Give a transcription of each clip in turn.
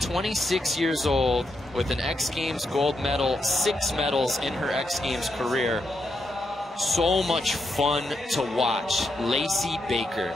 26 years old with an X Games gold medal, six medals in her X Games career. So much fun to watch. Lacey Baker.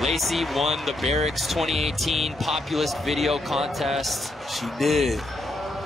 Lacey won the Berrics 2018 Populist Video Contest. She did.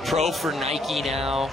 Pro for Nike now.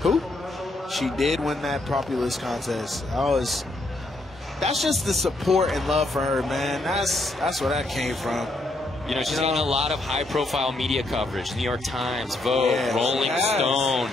Who? She did win that Populist contest. I was. That's just the support and love for her, man. That's that's where that came from. You know, she's You know- getting a lot of high-profile media coverage. New York Times, Vogue, Yes, Rolling. Stone.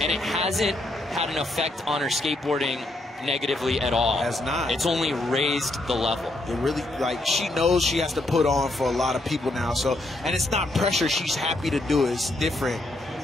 And it hasn't had an effect on her skateboarding negatively at all. Has not. It's only raised the level. It really like she knows she has to put on for a lot of people now. So and it's not pressure. She's happy to do it. It's different.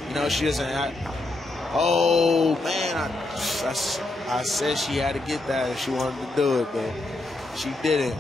You know, she doesn't. Have, oh man, I, that's, I said she had to get that if she wanted to do it, but she didn't.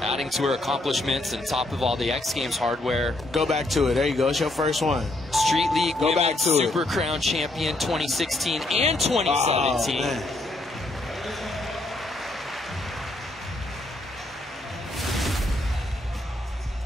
Adding to her accomplishments and top of all the X Games hardware, Go back to it. There you go. It's your first one. Street League Go back to it. Super Crown Champion 2016 and Oh, 2017. man.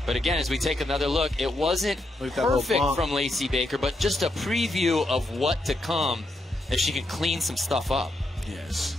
But again, as we take another look, it wasn't Look at that little perfect from Lacey Baker, but just a preview of what to come if she can clean some stuff up. Yes.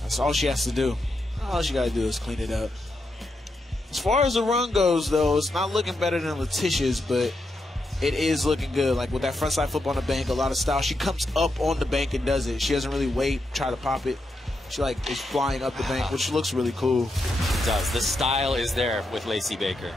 That's all she has to do. All she got to do is clean it up. As far as the run goes, though, it's not looking better than Leticia's, but it is looking good. Like with that frontside flip on the bank, a lot of style. She comes up on the bank and does it. She doesn't really wait, try to pop it. She like is flying up the bank, which looks really cool. It does. The style is there with Lacey Baker.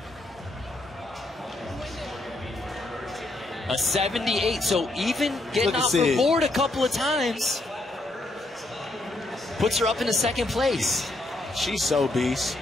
A 78, so even getting off her board a couple of times puts her up into second place. She's so beast.